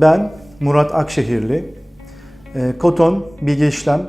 Ben Murat Akşehirli. E, Koton Bilgi İşlem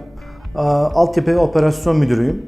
a, Altyapı ve Operasyon Müdürüyüm.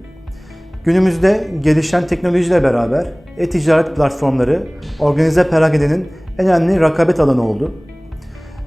Günümüzde gelişen teknolojiyle beraber e-ticaret platformları organize perakedenin en önemli rakabet alanı oldu.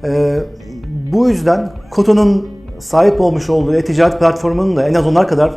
E, bu yüzden Koton'un sahip olmuş olduğu e-ticaret platformunun da en az onlar kadar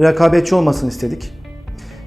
rekabetçi olmasını istedik.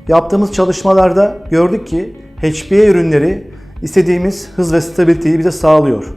Yaptığımız çalışmalarda gördük ki HPA ürünleri istediğimiz hız ve stabiliteyi bize sağlıyor.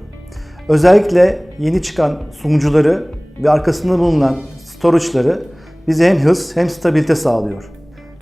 Özellikle yeni çıkan sunucuları ve arkasında bulunan storage'ları bize hem hız hem stabilite sağlıyor.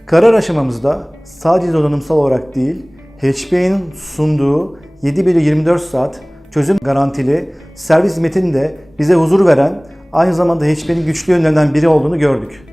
Karar aşamamızda sadece donanımsal olarak değil, HPA'nın sunduğu 7 bölü 24 saat çözüm garantili servis hizmetinin de bize huzur veren aynı zamanda HPA'nın güçlü yönlerinden biri olduğunu gördük.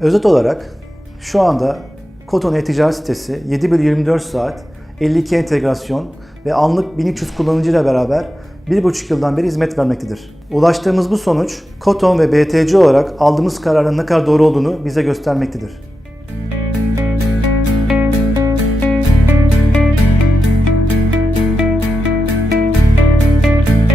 Özet olarak şu anda Koton e-ticaret sitesi 7 bölü 24 saat 52 entegrasyon ve anlık 1300 kullanıcı ile beraber 1,5 yıldan beri hizmet vermektedir. Ulaştığımız bu sonuç Koton ve BTC olarak aldığımız kararın ne kadar doğru olduğunu bize göstermektedir.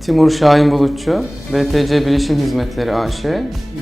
Timur Şahin Bulutçu, BTC Bilişim Hizmetleri AŞ,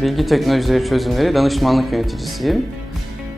Bilgi Teknolojileri Çözümleri Danışmanlık Yöneticisiyim.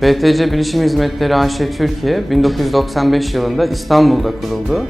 BTC Bilişim Hizmetleri AŞ Türkiye 1995 yılında İstanbul'da kuruldu.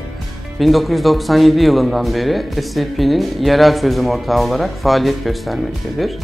1997 yılından beri SAP'nin yerel çözüm ortağı olarak faaliyet göstermektedir.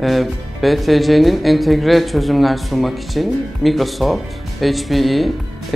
Ee, BTC'nin entegre çözümler sunmak için Microsoft, HPE,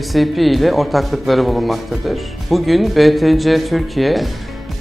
SAP ile ortaklıkları bulunmaktadır. Bugün BTC Türkiye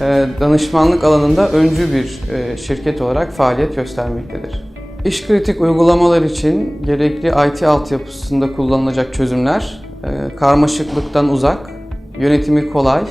e, danışmanlık alanında öncü bir e, şirket olarak faaliyet göstermektedir. İş kritik uygulamalar için gerekli IT altyapısında kullanılacak çözümler e, karmaşıklıktan uzak, yönetimi kolay,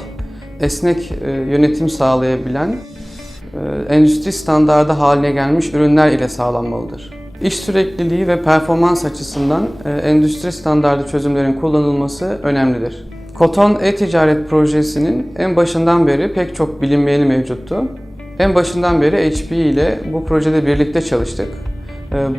esnek yönetim sağlayabilen, endüstri standardı haline gelmiş ürünler ile sağlanmalıdır. İş sürekliliği ve performans açısından endüstri standardı çözümlerin kullanılması önemlidir. Koton e-ticaret projesinin en başından beri pek çok bilinmeyeni mevcuttu. En başından beri HP ile bu projede birlikte çalıştık.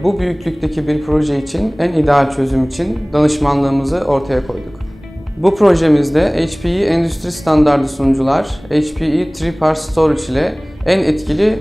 Bu büyüklükteki bir proje için en ideal çözüm için danışmanlığımızı ortaya koyduk. Bu projemizde HPE endüstri standardı sunucular, HPE 3-part storage ile en etkili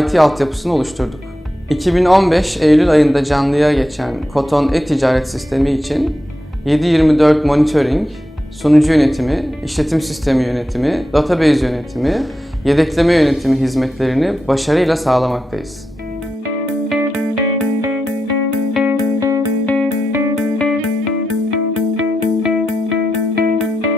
IT altyapısını oluşturduk. 2015 Eylül ayında canlıya geçen Koton e-ticaret sistemi için 7/24 monitoring, sunucu yönetimi, işletim sistemi yönetimi, database yönetimi, yedekleme yönetimi hizmetlerini başarıyla sağlamaktayız.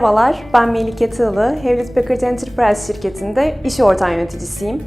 Merhabalar, ben Melike Tığlı. Hewlett Packard Enterprise şirketinde iş ortağı yöneticisiyim.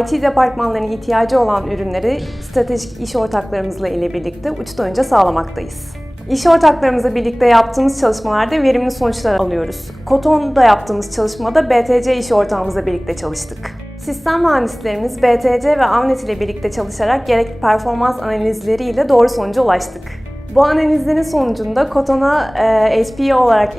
IT departmanlarının ihtiyacı olan ürünleri stratejik iş ortaklarımızla ile birlikte uçtan önce sağlamaktayız. İş ortaklarımızla birlikte yaptığımız çalışmalarda verimli sonuçlar alıyoruz. Koton'da yaptığımız çalışmada BTC iş ortağımızla birlikte çalıştık. Sistem mühendislerimiz BTC ve Avnet ile birlikte çalışarak gerekli performans analizleriyle doğru sonuca ulaştık. Bu analizlerin sonucunda Koton'a e, HPE olarak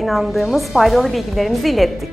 inandığımız faydalı bilgilerimizi ilettik.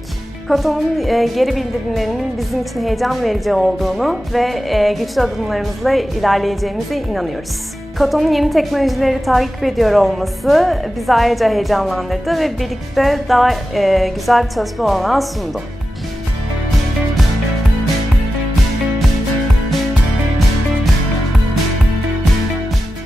Koton'un e, geri bildirimlerinin bizim için heyecan verici olduğunu ve e, güçlü adımlarımızla ilerleyeceğimize inanıyoruz. Koton'un yeni teknolojileri takip ediyor olması bizi ayrıca heyecanlandırdı ve birlikte daha e, güzel bir çalışma olanağı sundu.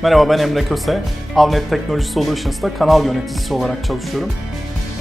Merhaba ben Emre Köse. Avnet Technology Solutions'ta kanal yöneticisi olarak çalışıyorum.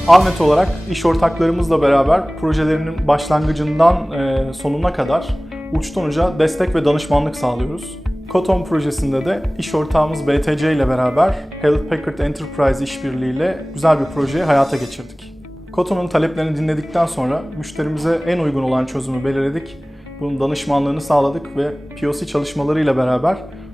Avnet olarak iş ortaklarımızla beraber projelerinin başlangıcından e, sonuna kadar uçtan uca destek ve danışmanlık sağlıyoruz. Koton projesinde de iş ortağımız BTC ile beraber Hewlett Packard Enterprise işbirliği ile güzel bir projeyi hayata geçirdik. Koton'un taleplerini dinledikten sonra müşterimize en uygun olan çözümü belirledik. Bunun danışmanlığını sağladık ve POC çalışmalarıyla beraber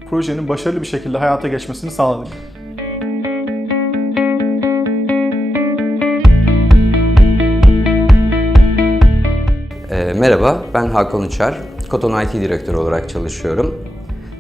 projenin başarılı bir şekilde hayata geçmesini sağladık. E, merhaba, ben Hakan Uçar. Koton IT Direktörü olarak çalışıyorum.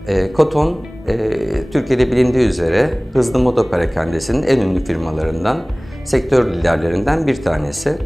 E, Koton, e, Türkiye'de bilindiği üzere hızlı moda perakendesinin en ünlü firmalarından, sektör liderlerinden bir tanesi.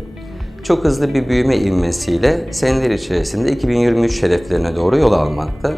Çok hızlı bir büyüme ivmesiyle seneler içerisinde 2023 hedeflerine doğru yol almakta.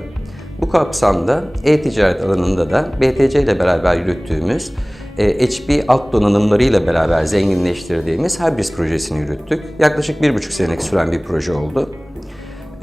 Bu kapsamda e-ticaret alanında da BTC ile beraber yürüttüğümüz e, HP alt donanımlarıyla beraber zenginleştirdiğimiz Hybris projesini yürüttük. Yaklaşık bir buçuk senelik süren bir proje oldu.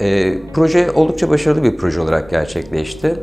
E, proje oldukça başarılı bir proje olarak gerçekleşti.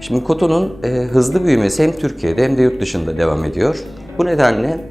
Şimdi Koto'nun e, hızlı büyümesi hem Türkiye'de hem de yurt dışında devam ediyor. Bu nedenle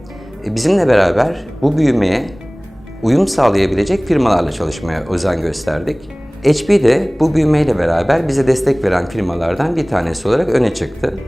e, bizimle beraber bu büyümeye uyum sağlayabilecek firmalarla çalışmaya özen gösterdik. HP de bu büyümeyle beraber bize destek veren firmalardan bir tanesi olarak öne çıktı.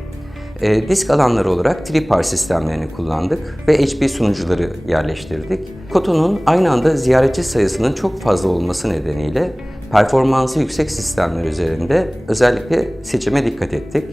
E, disk alanları olarak Tripar sistemlerini kullandık ve HP sunucuları yerleştirdik. Koto'nun aynı anda ziyaretçi sayısının çok fazla olması nedeniyle performansı yüksek sistemler üzerinde özellikle seçime dikkat ettik.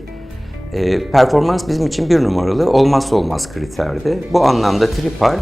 E, performans bizim için bir numaralı olmazsa olmaz kriterdi. Bu anlamda Tripar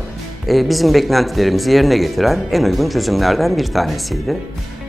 e, bizim beklentilerimizi yerine getiren en uygun çözümlerden bir tanesiydi.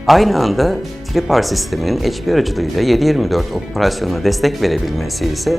Aynı anda Tripar sisteminin HP aracılığıyla 7/24 operasyonuna destek verebilmesi ise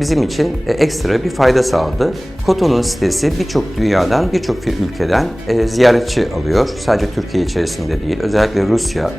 bizim için e, ekstra bir fayda sağladı. Koto'nun sitesi birçok dünyadan, birçok bir ülkeden e, ziyaretçi alıyor. Sadece Türkiye içerisinde değil, özellikle Rusya,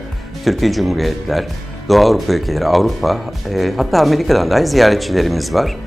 Türkiye Cumhuriyetler, Doğu Avrupa ülkeleri, Avrupa, e, hatta Amerika'dan dahi ziyaretçilerimiz var.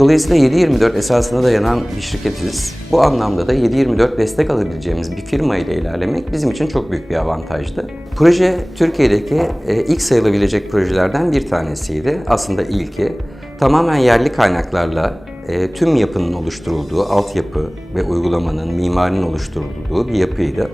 Dolayısıyla 7/24 esasına dayanan bir şirketiz. Bu anlamda da 7/24 destek alabileceğimiz bir firma ile ilerlemek bizim için çok büyük bir avantajdı. Proje Türkiye'deki e, ilk sayılabilecek projelerden bir tanesiydi. Aslında ilki. Tamamen yerli kaynaklarla e, tüm yapının oluşturulduğu, altyapı ve uygulamanın, mimarinin oluşturulduğu bir yapıydı.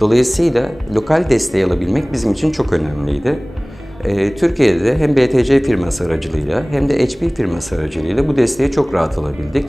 Dolayısıyla lokal desteği alabilmek bizim için çok önemliydi. Ee, Türkiye'de de hem BTC firması aracılığıyla hem de HP firması aracılığıyla bu desteği çok rahat alabildik.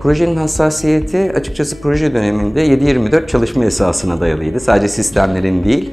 Projenin hassasiyeti açıkçası proje döneminde 7/24 çalışma esasına dayalıydı. Sadece sistemlerin değil,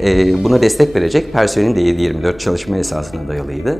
e, buna destek verecek personelin de 7/24 çalışma esasına dayalıydı.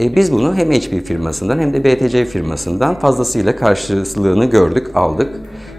E, Biz bunu hem HP firmasından hem de BTC firmasından fazlasıyla karşılığını gördük, aldık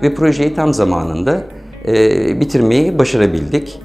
ve projeyi tam zamanında e, bitirmeyi başarabildik.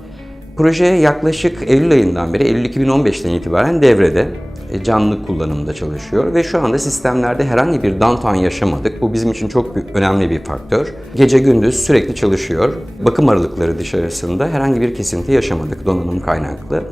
Proje yaklaşık Eylül ayından beri, Eylül 2015'ten itibaren devrede, e, canlı kullanımda çalışıyor ve şu anda sistemlerde herhangi bir downtime yaşamadık. Bu bizim için çok büyük, önemli bir faktör. Gece gündüz sürekli çalışıyor. Bakım aralıkları dışarısında herhangi bir kesinti yaşamadık donanım kaynaklı.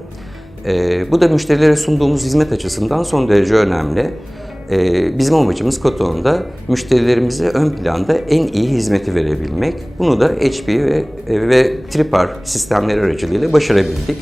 E, bu da müşterilere sunduğumuz hizmet açısından son derece önemli. Ee, Bizim amacımız Koton'da müşterilerimize ön planda en iyi hizmeti verebilmek. Bunu da HP ve, ve Tripar sistemleri aracılığıyla başarabildik.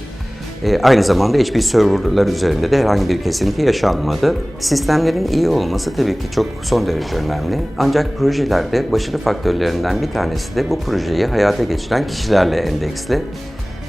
Ee, Aynı zamanda HP serverlar üzerinde de herhangi bir kesinti yaşanmadı. Sistemlerin iyi olması tabii ki çok son derece önemli. Ancak projelerde başarı faktörlerinden bir tanesi de bu projeyi hayata geçiren kişilerle endeksli.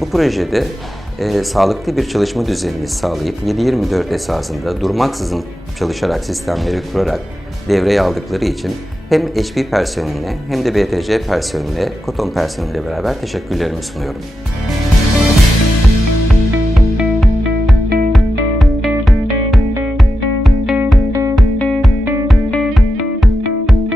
Bu projede e, sağlıklı bir çalışma düzenini sağlayıp 7/24 esasında durmaksızın çalışarak sistemleri kurarak devreye aldıkları için hem HP personeline hem de BTC personeline, Koton personeliyle beraber teşekkürlerimi sunuyorum.